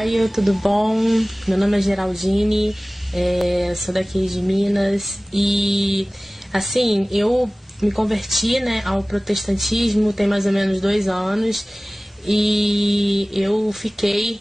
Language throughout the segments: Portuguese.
Caio, tudo bom? Meu nome é Geraldine, é, sou daqui de Minas e assim, eu me converti né, ao protestantismo tem mais ou menos dois anos e eu fiquei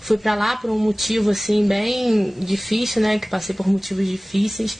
fui para lá por um motivo assim bem difícil né que passei por motivos difíceis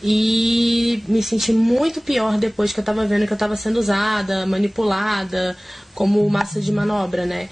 e me senti muito pior depois que eu estava vendo que eu estava sendo usada manipulada como massa de manobra né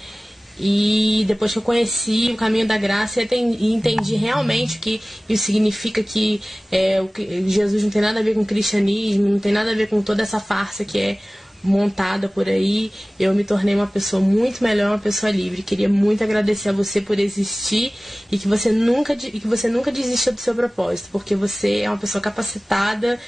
e depois que eu conheci o caminho da graça e entendi realmente que isso significa que, é, que Jesus não tem nada a ver com cristianismo, não tem nada a ver com toda essa farsa que é montada por aí, eu me tornei uma pessoa muito melhor, uma pessoa livre. Queria muito agradecer a você por existir e que você nunca, que você nunca desista do seu propósito, porque você é uma pessoa capacitada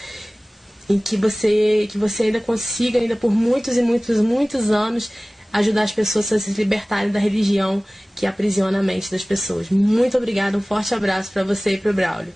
e que você, que você ainda consiga, ainda por muitos e muitos, muitos anos, ajudar as pessoas a se libertarem da religião que aprisiona a mente das pessoas. Muito obrigada, um forte abraço para você e para o Braulio.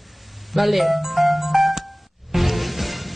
Valeu!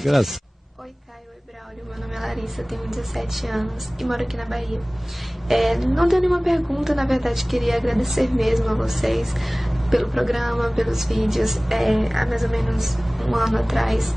Graças. Oi, Caio, oi, Braulio. Meu nome é Larissa, tenho 17 anos e moro aqui na Bahia. É, não tenho nenhuma pergunta, na verdade, queria agradecer mesmo a vocês pelo programa, pelos vídeos. É, há mais ou menos um ano atrás,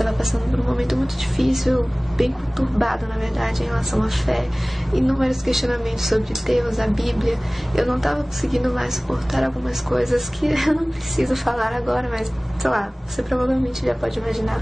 estava passando por um momento muito difícil, bem conturbado, na verdade, em relação à fé, inúmeros questionamentos sobre Deus, a Bíblia. Eu não estava conseguindo mais suportar algumas coisas que eu não preciso falar agora, mas sei lá, você provavelmente já pode imaginar.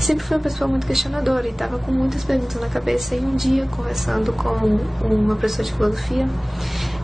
Sempre fui uma pessoa muito questionadora e estava com muitas perguntas na cabeça. E um dia, conversando com uma professora de filosofia,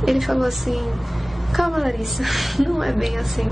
ele falou assim: Calma, Larissa, não é bem assim.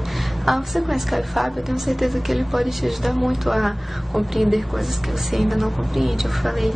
Ah, você conhece Caio Fábio? Eu tenho certeza que ele pode te ajudar muito a compreender coisas que você ainda não compreende. Eu falei,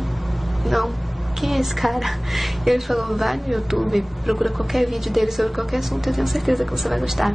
não, quem é esse cara? Ele falou, vai no YouTube, procura qualquer vídeo dele sobre qualquer assunto, eu tenho certeza que você vai gostar.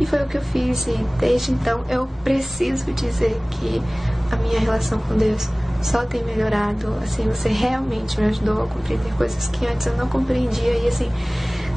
E foi o que eu fiz, e desde então eu preciso dizer que a minha relação com Deus só tem melhorado. Assim, você realmente me ajudou a compreender coisas que antes eu não compreendia, e assim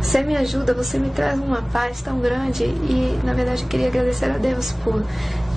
você me ajuda, você me traz uma paz tão grande e, na verdade, eu queria agradecer a Deus por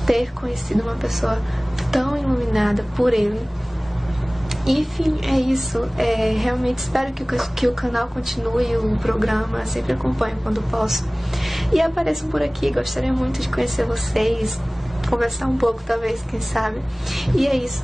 ter conhecido uma pessoa tão iluminada por Ele. Enfim, é isso. É, realmente espero que, que o canal continue, o programa, sempre acompanho quando posso. E apareçam por aqui, gostaria muito de conhecer vocês, conversar um pouco, talvez, quem sabe. E é isso.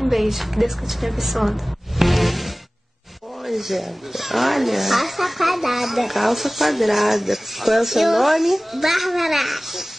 Um beijo, que Deus continue abençoando. Olha. Calça quadrada. Calça quadrada. Qual é o seu eu, nome? Bárbara.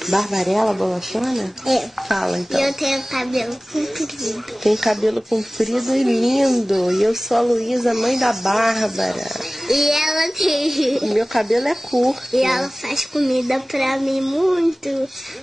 Barbarela Bolachona? É. Fala então. Eu tenho cabelo comprido. Tem cabelo comprido e lindo. E eu sou a Luísa, mãe da Bárbara. E ela tem. O meu cabelo é curto. E ela faz comida pra mim muito,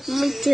muito.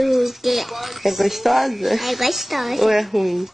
É gostosa? É gostosa. Ou é ruim?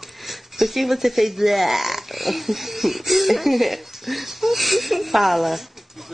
Por que você fez. Fala.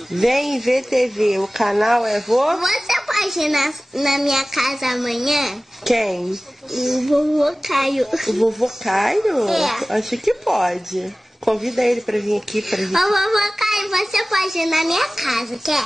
Vem ver TV, o canal é Vô. Você pode ir na, na minha casa amanhã? Quem? O vovô Caio. O vovô Caio? É. Acho que pode. Convida ele pra vir aqui pra gente. Ô vovô Caio, você pode ir na minha casa, quer?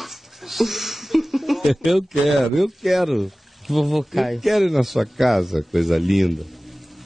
eu quero, eu quero. Vovô Caio. Eu quero ir na sua casa, coisa linda.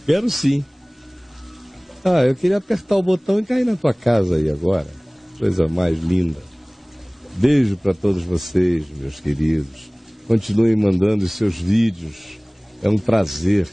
Quero sim. Ah, eu queria apertar o botão e cair na tua casa aí agora. Coisa mais linda. Beijo para todos vocês, meus queridos. Continuem mandando os seus vídeos. É um prazer.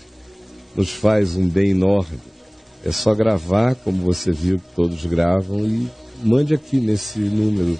Nos faz um bem enorme. É só gravar, como você viu que todos gravam, e mande aqui nesse número.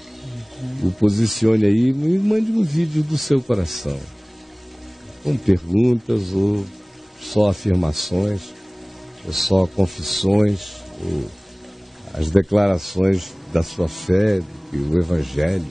O posicione aí e mande um vídeo do seu coração. Com perguntas ou só afirmações só confissões, ou as declarações da sua fé, que o Evangelho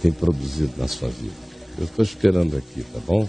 tem produzido na sua vida. Eu estou esperando aqui, tá bom?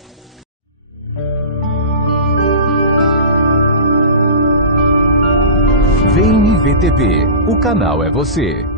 Vem IVTV, o canal é você.